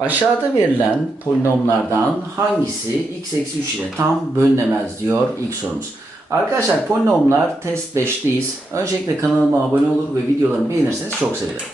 Aşağıda verilen polinomlardan hangisi x eksi 3 ile tam bölünemez diyor ilk sorumuz. Arkadaşlar polinomlar test 5'teyiz. Öncelikle kanalıma abone olur ve videolarımı beğenirseniz çok sevinirim.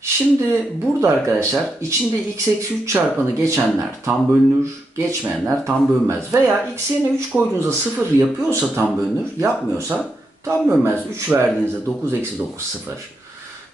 Şimdi burada arkadaşlar içinde x eksi 3 çarpanı geçenler tam bölünür, geçmeyenler tam bölünmez. Veya x yerine 3 koyduğunuzda 0 yapıyorsa tam bölünür, yapmıyorsa tam bölünmez. 3 verdiğinizde 9 eksi 9 0.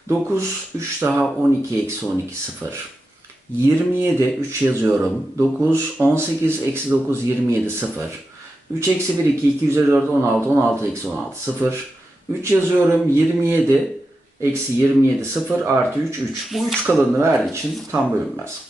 9, 3 daha 12 eksi 12 0. 27, 3 yazıyorum. 9, 18 eksi 9, 27 0. 3 eksi 1, 2, 2 üzeri 4, 16, 16 eksi 16 0. 3 yazıyorum. 27 eksi 27 0 artı 3 3. Bu 3 kalanını verdiği için tam bölünmez.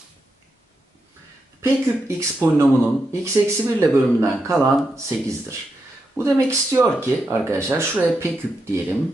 P küp x polinomunun x eksi 1 ile bölümünden kalan 8'dir. Bu demek istiyor ki arkadaşlar şuraya p küp diyelim.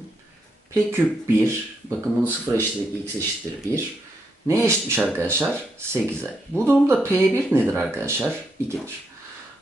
P küp 1. Bakın bunu 0 eşittir x eşittir 1. Ne eşitmiş arkadaşlar? 8'e. Bu durumda P1 nedir arkadaşlar? 2'dir.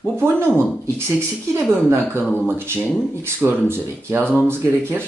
Bu polinomun x eksi 2 ile bölümünden kalanı bulmak için x gördüğümüz yere 2 yazmamız gerekir.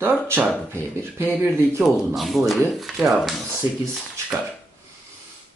4 çarpı P1. P1 de 2 olduğundan dolayı cevabımız 8 çıkar.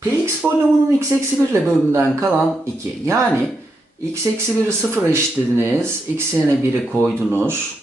Px polinomunun x eksi 1 ile bölümünden kalan 2. Yani x eksi 1'i 0 eşitlediniz. x yerine 1'i koydunuz.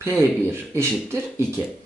P1 eşittir 2.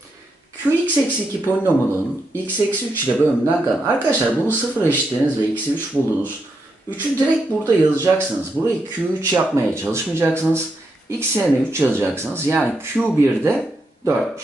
Qx eksi 2 polinomunun x eksi 3 ile bölümünden kalan. Arkadaşlar bunu 0 eşitlediniz ve x'i 3 buldunuz. 3'ü direkt burada yazacaksınız. Burayı Q3 yapmaya çalışmayacaksınız. X yerine 3 yazacaksınız. Yani Q1'de 4'müş.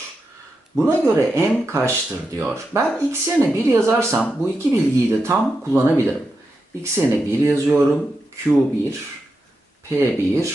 Buna göre m kaçtır diyor. Ben x yerine 1 yazarsam bu iki bilgiyi de tam kullanabilirim. x yerine 1 yazıyorum. Q1, P1,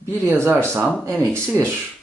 1 yazarsam m eksi 1.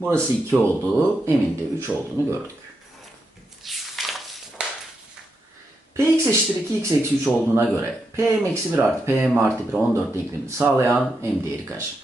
Burası 2 oldu. M'in de 3 olduğunu gördük. Px eşittir 2x eksi 3 olduğuna göre Pm eksi 1 artı Pm artı 1 14 denklemini sağlayan m değeri kaç?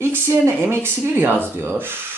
x yerine m eksi 1 yaz diyor.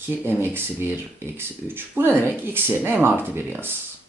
2 m eksi 1 eksi 3. Bu ne demek? x yerine m artı 1 yaz.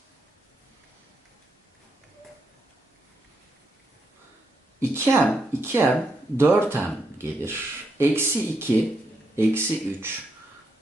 2m, 2m, 4m gelir. Eksi 2, eksi 3,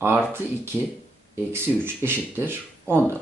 artı 2, eksi 3 eşittir 14.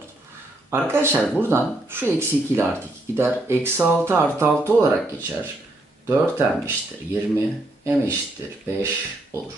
Arkadaşlar buradan şu eksi 2 ile artı 2 gider. Eksi 6 artı 6 olarak geçer. 4m eşittir 20. m eşittir 5 olur.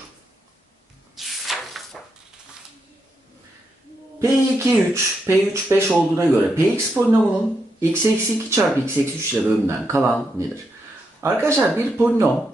P2 3, P3 5 olduğuna göre Px polinomunun x eksi 2 çarpı x eksi 3 ile bölümünden kalan nedir? Arkadaşlar bir polinom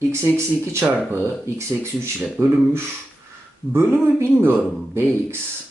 x eksi 2 çarpı x eksi 3 ile bölünmüş. Bölümü bilmiyorum bx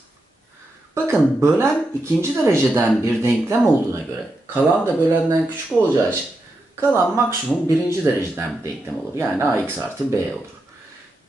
Bakın bölen ikinci dereceden bir denklem olduğuna göre kalan da bölenden küçük olacağı için kalan maksimum birinci dereceden bir denklem olur. Yani ax artı b olur.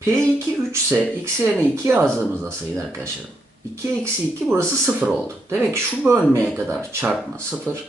P2 3 ise x yerine 2 yazdığımızda sayın arkadaşlarım. 2 eksi 2 burası 0 oldu. Demek ki şu bölmeye kadar çarpma 0.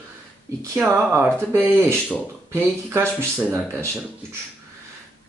2a artı b'ye eşit oldu. P2 kaçmış sayın arkadaşlarım? 3.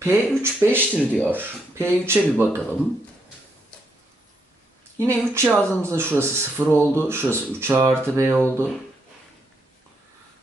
P3 5'tir diyor. P3'e bir bakalım. Yine 3 yazdığımızda şurası 0 oldu. Şurası 3 artı b oldu.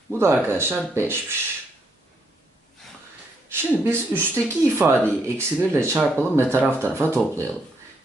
Bu da arkadaşlar 5'miş. Şimdi biz üstteki ifadeyi eksi 1 ile çarpalım ve taraf tarafa toplayalım.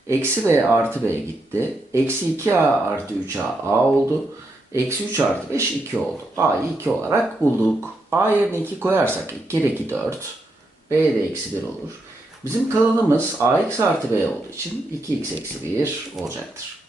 Eksi b artı b gitti. Eksi 2a artı 3a a oldu. Eksi 3 artı 5 2 oldu. a'yı 2 olarak bulduk. a yerine 2 koyarsak 2 kere 2 4. b de eksi 1 olur. Bizim kalanımız ax artı b olduğu için 2x eksi 1 olacaktır.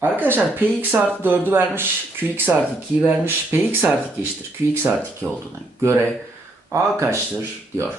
Arkadaşlar px artı 4'ü vermiş, qx artı 2'yi vermiş. px artı 2 eşittir qx artı 2 olduğuna göre a kaçtır diyor.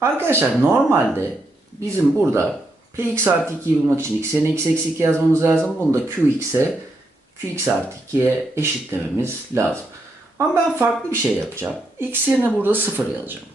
Arkadaşlar normalde bizim burada px artı 2'yi bulmak için x yerine x eksi 2 yazmamız lazım. Bunu da qx'e qx artı 2'ye eşitlememiz lazım. Ama ben farklı bir şey yapacağım. x yerine burada 0 yazacağım.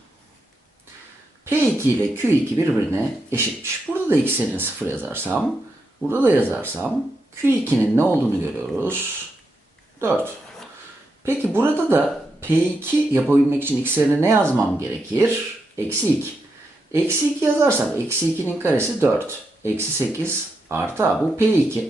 P2 ile Q2 birbirine eşitmiş. Burada da x yerine 0 yazarsam, burada da yazarsam Q2'nin ne olduğunu görüyoruz. 4. Peki burada da P2 yapabilmek için x ne yazmam gerekir? Eksi 2. Eksi 2 yazarsam eksi 2'nin karesi 4. Eksi 8 artı A. Bu P2.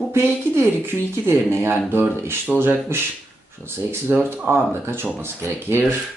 Bu P2 değeri Q2 değerine yani 4'e eşit olacakmış. Şurası eksi 4. A'nın da kaç olması gerekir?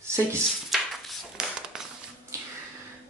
8.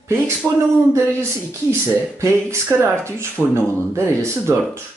Px polinomunun derecesi 2 ise Px kare artı 3 polinomunun derecesi 4'tür.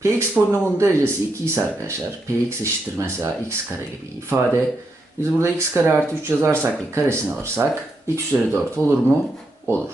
Px polinomunun derecesi 2 ise arkadaşlar Px eşittir mesela x kareli bir ifade. Biz burada x kare artı 3 yazarsak ve karesini alırsak x üzeri 4 olur mu? Olur.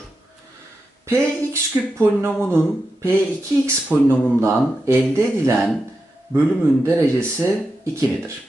Px küp polinomunun P2x polinomundan elde edilen bölümün derecesi 2 midir?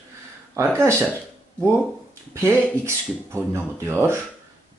Arkadaşlar bu Px küp polinomu diyor.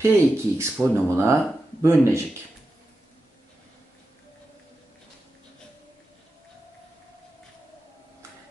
P2x polinomuna bölünecek.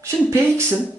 Şimdi Px'in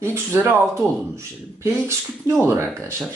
x üzeri 6 olduğunu düşünelim. Px küp ne olur arkadaşlar?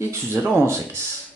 x üzeri 18.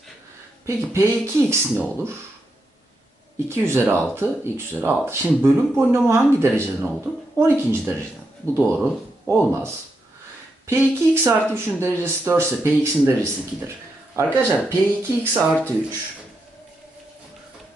Peki P2x ne olur? 2 üzeri 6, x üzeri 6. Şimdi bölüm polinomu hangi dereceden oldu? 12. dereceden. Bu doğru. Olmaz. P2x artı 3'ün derecesi 4 ise Px'in derecesi 2'dir. Arkadaşlar P2x artı 3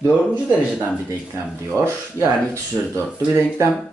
dördüncü dereceden bir denklem diyor. Yani x üzeri 4'lü bir denklem.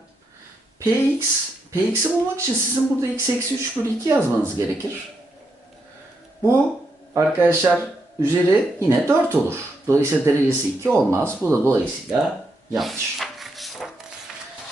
Px, Px'i bulmak için sizin burada x eksi 3 bölü 2 yazmanız gerekir. Bu arkadaşlar üzeri yine 4 olur. Dolayısıyla derecesi 2 olmaz. Bu da dolayısıyla yanlış.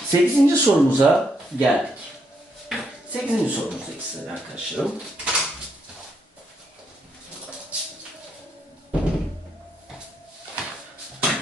8. sorumuza geldik. 8. sorumuzdaki sizlere arkadaşlarım.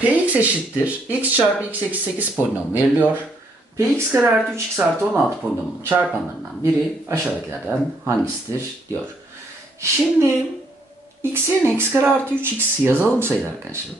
Px eşittir. x çarpı x eksi 8 polinom veriliyor. Px kare artı 3x artı 16 polinomunun çarpanlarından biri aşağıdakilerden hangisidir diyor. Şimdi x yerine x kare artı 3x yazalım sayılar arkadaşlar.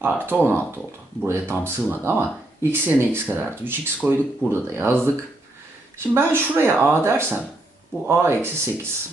Artı 16 oldu. Buraya tam sığmadı ama x yerine x kare artı 3x koyduk. Burada da yazdık. Şimdi ben şuraya a dersem bu a eksi 8.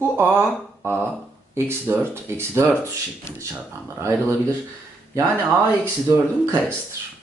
Bu a, a, eksi 4, eksi 4 şeklinde çarpanlara ayrılabilir. Yani a eksi 4'ün karesidir.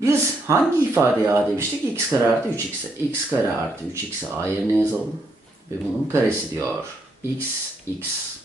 Biz hangi ifadeye a demiştik? x kare artı 3x'e. x kare artı 3x'i a yerine yazalım. Ve bunun karesi diyor. x, x.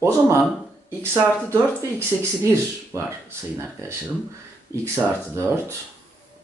O zaman x artı 4 ve x eksi 1 var sayın arkadaşlarım. x artı 4.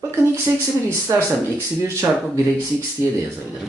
Bakın x eksi 1 istersem eksi 1 çarpı 1 eksi x diye de yazabilirim.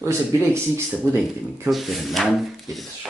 Dolayısıyla 1 eksi x de bu denklemin köklerinden biridir.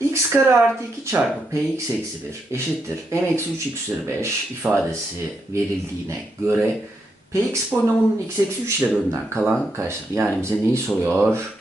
x kare artı 2 çarpı px eksi 1 eşittir. m eksi 3 x üzeri 5 ifadesi verildiğine göre px polinomunun x eksi 3 ile bölünen kalan kaçtır? Yani bize neyi soruyor?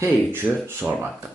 P3'ü sormakta.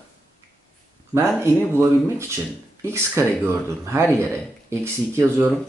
Ben m'i bulabilmek için x kare gördüğüm her yere eksi 2 yazıyorum.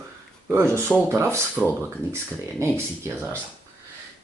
Böylece sol taraf 0 oldu. Bakın x kareye ne eksi 2 yazarsam.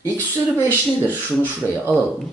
x üzeri 5 nedir? Şunu şuraya alalım.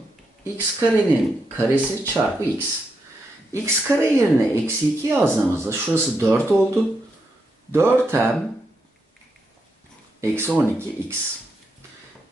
x karenin karesi çarpı x. x kare yerine eksi 2 yazdığımızda şurası 4 oldu. 4m eksi 12x.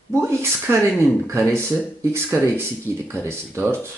Bu x karenin karesi, x kare eksi 2 idi karesi 4.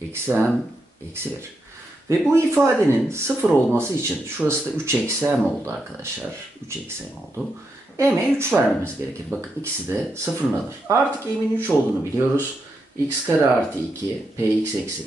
Eksi m eksi 1. Ve bu ifadenin 0 olması için şurası da 3 eksi m oldu arkadaşlar. 3 eksi m oldu. m'e 3 vermemiz gerekir. Bakın ikisi de sıfırını alır. Artık m'in 3 olduğunu biliyoruz. x kare artı 2 px eksi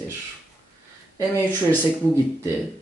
1. m'e 3 verirsek bu gitti.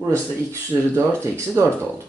Burası da x üzeri 4 eksi 4 oldu.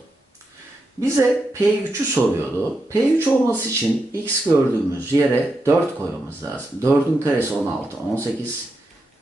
Bize P3'ü soruyordu. P3 olması için x gördüğümüz yere 4 koymamız lazım. 4'ün karesi 16, 18,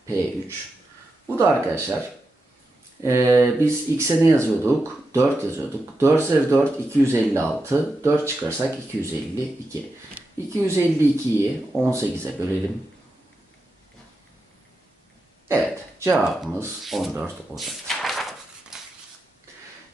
P3. Bu da arkadaşlar e, biz x'e ne yazıyorduk? 4 yazıyorduk. 4 üzeri 4, 256. 4 çıkarsak 252. 252'yi 18'e bölelim. Evet, cevabımız 14 olacak.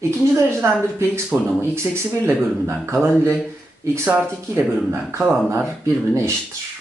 İkinci dereceden bir px polinomu x eksi 1 ile bölümünden kalan ile x artı 2 ile bölümünden kalanlar birbirine eşittir.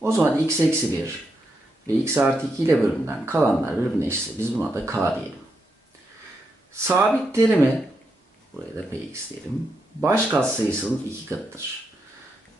O zaman x eksi 1 ve x artı 2 ile bölümünden kalanlar birbirine eşitse biz buna da k diyelim. Sabit terimi, buraya da px diyelim, baş katsayısının iki katıdır.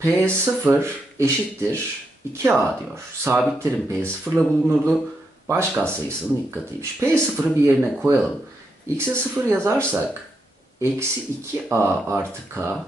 p0 eşittir 2a diyor. Sabit terim p0 ile bulunurdu. Baş katsayısının ilk katıymış. p0'ı bir yerine koyalım. x'e 0 yazarsak eksi 2a artı k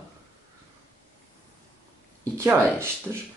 2a eşittir.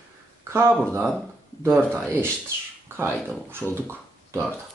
k buradan 4a eşittir. k'yı da bulmuş olduk. 4a.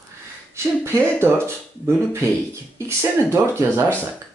Şimdi p4 bölü p2. x yerine 4 yazarsak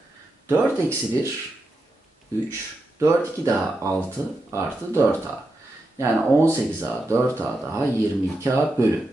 4 eksi 1 3. 4 2 daha 6 artı 4a. Yani 18a 4a daha 22a bölü.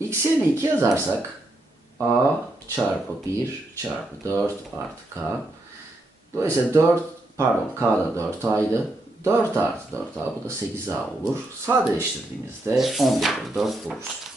x yerine 2 yazarsak a çarpı 1 çarpı 4 artı k. Dolayısıyla 4 pardon k da 4a'ydı. 4 artı 4a bu da 8a olur. Sadeleştirdiğimizde 11 bölü 4 buluruz.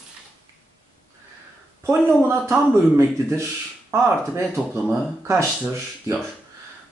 Polinomuna tam bölünmektedir. A artı B toplamı kaçtır diyor.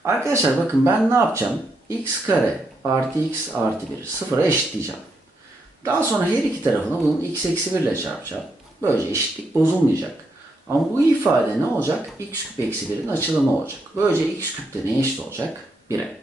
Arkadaşlar bakın ben ne yapacağım? x kare artı x artı 1 sıfıra eşitleyeceğim. Daha sonra her iki tarafını bunun x eksi 1 ile çarpacağım. Böylece eşitlik bozulmayacak. Ama bu ifade ne olacak? x küp eksi 1'in açılımı olacak. Böylece x küp de neye eşit olacak? 1'e.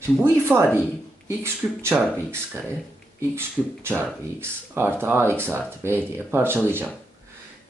Şimdi bu ifadeyi x küp çarpı x kare, x küp çarpı x artı ax artı b diye parçalayacağım.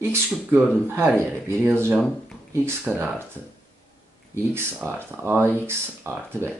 X küp gördüğüm her yere 1 yazacağım. x kare artı x artı ax artı b.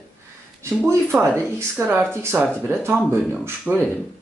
Şimdi bu ifade x kare artı x artı 1'e tam bölünüyormuş. Bölelim.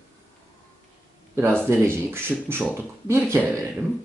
Biraz dereceyi küçültmüş olduk. Bir kere verelim.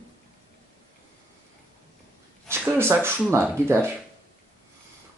Çıkarırsak şunlar gider.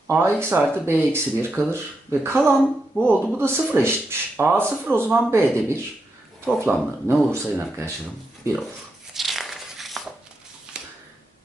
ax artı b eksi 1 kalır. Ve kalan bu oldu. Bu da 0 eşitmiş. a 0 o zaman b de 1. Toplamları ne olur sayın arkadaşlarım? 1 olur.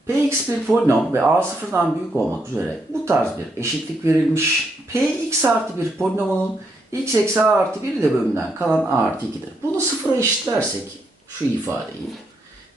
Px bir polinom ve a sıfırdan büyük olmak üzere bu tarz bir eşitlik verilmiş. Px artı bir polinomunun x eksi a artı 1 ile bölümünden kalan a artı 2'dir. Bunu sıfıra eşitlersek şu ifadeyi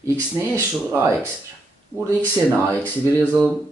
x neye eşit olur? a eksi 1. Burada x yerine a eksi 1 yazalım.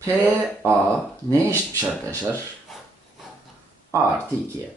P a neye eşitmiş arkadaşlar? a artı 2'ye.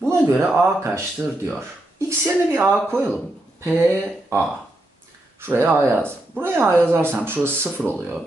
Buna göre a kaçtır diyor. x yerine bir a koyalım. P a. Şuraya a yaz. Buraya a yazarsam şurası 0 oluyor.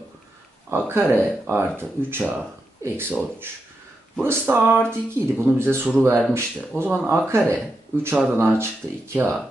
a kare artı 3a eksi 13. Burası da a artı 2 idi. Bunu bize soru vermişti. O zaman a kare 3a'dan a çıktı 2a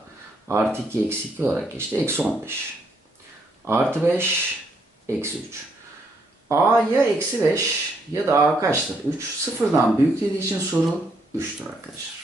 artı 2 eksi 2 olarak geçti. Eksi 15. Artı 5 eksi 3. a ya eksi 5 ya da a kaçtır? 3. Sıfırdan büyük dediği için soru 3'tür arkadaşlar.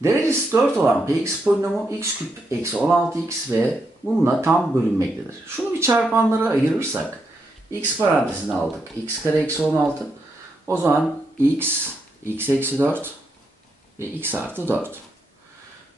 Derecesi 4 olan px polinomu x küp eksi 16x ve bununla tam bölünmektedir. Şunu bir çarpanlara ayırırsak x parantezine aldık. x kare eksi 16. O zaman x, x eksi 4 ve x artı 4.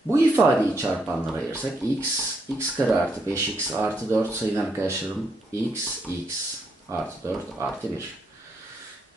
Bu ifadeyi çarpanlara ayırırsak x, x kare artı 5x artı 4 sayın arkadaşlarım. x, x artı 4 artı 1.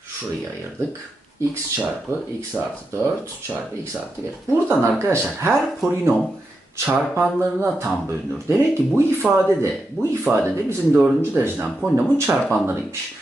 Şurayı ayırdık x çarpı x artı 4 çarpı x artı 1. Buradan arkadaşlar her polinom çarpanlarına tam bölünür. Demek ki bu ifade de bu ifade de bizim dördüncü dereceden polinomun çarpanlarıymış.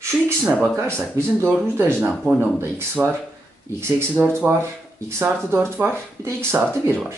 Şu ikisine bakarsak bizim dördüncü dereceden polinomda x var, x eksi 4 var, x artı 4 var, bir de x artı 1 var.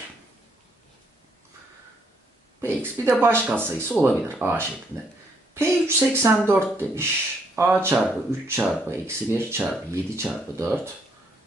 Px bir de baş katsayısı olabilir a şeklinde. P3 84 demiş. A çarpı 3 çarpı eksi 1 çarpı 7 çarpı 4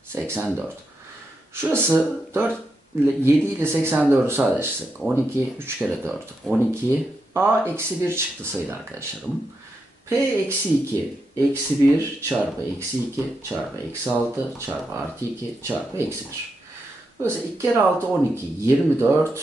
84. Şurası 4 7 ile 84'ü sadeleştirsek 12 3 kere 4 12 A eksi 1 çıktı sayılı arkadaşlarım. P eksi 2 eksi 1 çarpı eksi 2 çarpı eksi 6 çarpı artı 2 çarpı eksi 1. Dolayısıyla 2 kere 6 12 24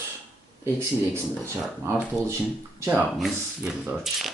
eksi ile eksi de çarpma artı olduğu için cevabımız 24 çıkar.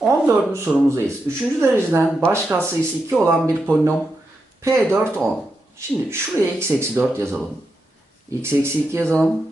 14. sorumuzdayız. 3. dereceden baş katsayısı 2 olan bir polinom P4 10. Şimdi şuraya x eksi 4 yazalım. X eksi 2 yazalım.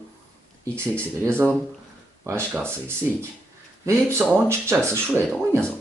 x eksi 1 yazalım. Baş katsayısı 2. Ve hepsi 10 çıkacaksa şuraya da 10 yazalım.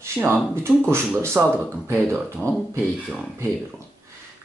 Şu an bütün koşulları sağladı bakın. P4 10, P2 10, P1 10.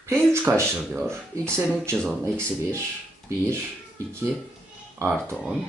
P3 kaçtır diyor. x yerine 3 yazalım. Eksi 1, 1, 2, artı 10.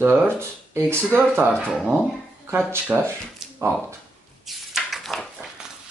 4, eksi 4 artı 10 kaç çıkar? 6.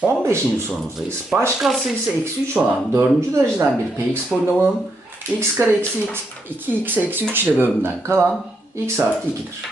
15. sorumuzdayız. Baş katsayısı eksi 3 olan 4. dereceden bir px polinomunun x kare eksi 2x eksi 3 ile bölümünden kalan x artı 2'dir.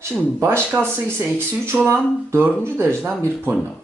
Şimdi baş katsayısı eksi 3 olan 4. dereceden bir polinom.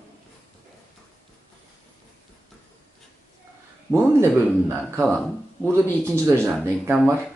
Bunun ile bölümünden kalan burada bir ikinci dereceden denklem var.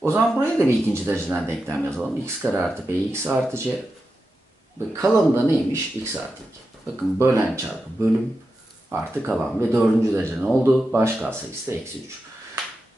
O zaman buraya da bir ikinci dereceden denklem yazalım. x kare artı bx artı c. Ve kalanı da neymiş? x artı 2. Bakın bölen çarpı bölüm artı kalan ve dördüncü derece ne oldu? Baş katsayısı da eksi 3.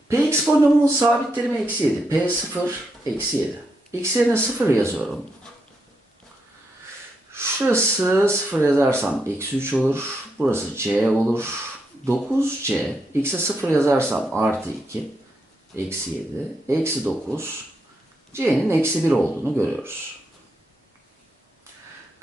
px polinomunun sabit terimi eksi 7. p 0 eksi 7. x yerine 0 yazıyorum. Şurası 0 yazarsam eksi 3 olur. Burası c olur. 9c. X'e 0 yazarsam artı 2. Eksi 7. Eksi 9. c'nin eksi 1 olduğunu görüyoruz.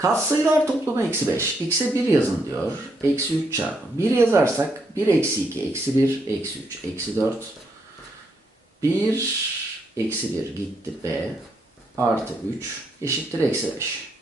Katsayılar toplamı eksi 5. X'e 1 yazın diyor. Eksi 3 çarpı. 1 yazarsak 1 eksi 2 eksi 1 eksi 3 eksi 4. 1 eksi 1 gitti B. Artı 3 eşittir eksi 5.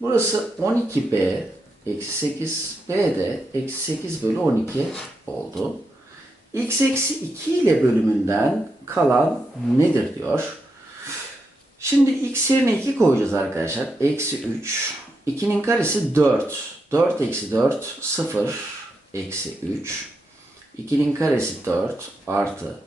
Burası 12B eksi 8. B de eksi 8 bölü 12 oldu. X eksi 2 ile bölümünden kalan nedir diyor. Şimdi x yerine 2 koyacağız arkadaşlar. Eksi 3. 2'nin karesi 4. 4 eksi 4 0 eksi 3. 2'nin karesi 4 artı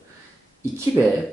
2b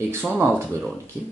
eksi 16 bölü 12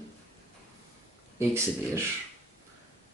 eksi 1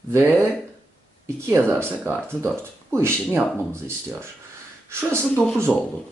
ve 2 yazarsak artı 4. Bu işlemi yapmamızı istiyor. Şurası 9 oldu.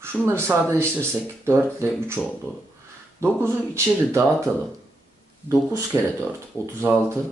Şunları sadeleştirirsek 4 ile 3 oldu. 9'u içeri dağıtalım. 9 kere 4 36.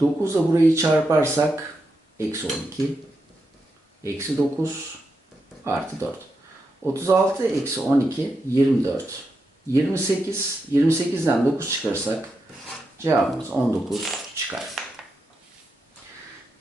9 ile burayı çarparsak eksi 12. Eksi 9 artı 4. 36 eksi 12 24. 28. 28'den 9 çıkarırsak cevabımız 19 çıkar.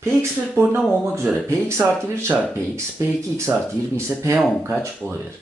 Px bir polinom olmak üzere Px artı 1 çarpı Px, P2x artı 20 ise P10 kaç olabilir?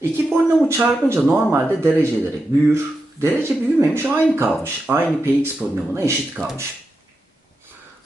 İki polinomu çarpınca normalde dereceleri büyür. Derece büyümemiş aynı kalmış. Aynı Px polinomuna eşit kalmış.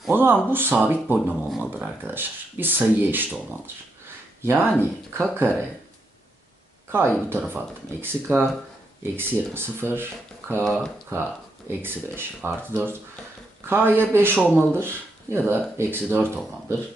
O zaman bu sabit polinom olmalıdır arkadaşlar. Bir sayıya eşit olmalıdır. Yani k kare k'yı bu tarafa attım. Eksi k eksi 20 0 k k eksi 5 artı 4 k'ya 5 olmalıdır ya da eksi 4 olmalıdır.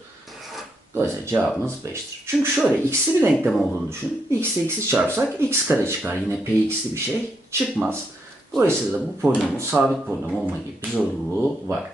Dolayısıyla cevabımız 5'tir. Çünkü şöyle x'li bir denklem olduğunu düşün. x ile x'i çarpsak x kare çıkar. Yine px'li bir şey çıkmaz. Dolayısıyla bu polinomun sabit polinom olma gibi bir zorunluluğu var.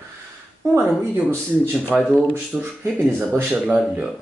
Umarım videomuz sizin için faydalı olmuştur. Hepinize başarılar diliyorum.